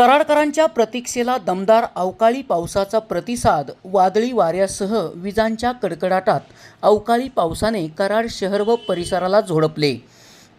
कराडकरांच्या प्रतीक्षेला दमदार अवकाळी पावसाचा प्रतिसाद वादळी वाऱ्यासह विजांच्या कडकडाटात अवकाळी पावसाने कराड शहर व परिसराला झोडपले.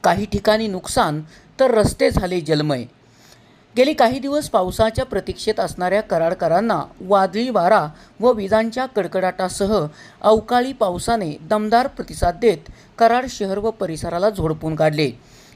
काही ठिकाणी नुकसान तर रस्ते झाले जलमय. गेली काही दिवस पावसाच्या प्रतीक्षेत असणाऱ्या कराडकरांना वादळी वारा व विजांच्या कडकडाटासह अवकाळी पावसाने दमदार प्रतिसाद देत कराड शहर व परिसराला झोडपून काढले.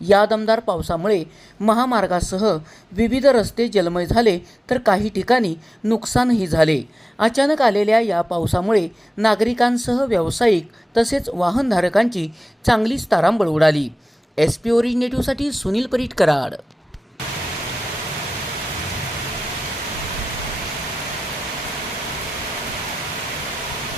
या दमदार पावसामुळे महामार्गासह विविध रस्ते जलमय झाले तर काही ठिकाणी नुकसानही झाले. अचानक आलेल्या या पावसामुळे नागरिकांसह व्यावसायिक तसेच वाहनधारकांची चांगलीच तारांबळ उडाली. एस पी ओरिजिनेटिव्हसाठी सुनील परीट कराड.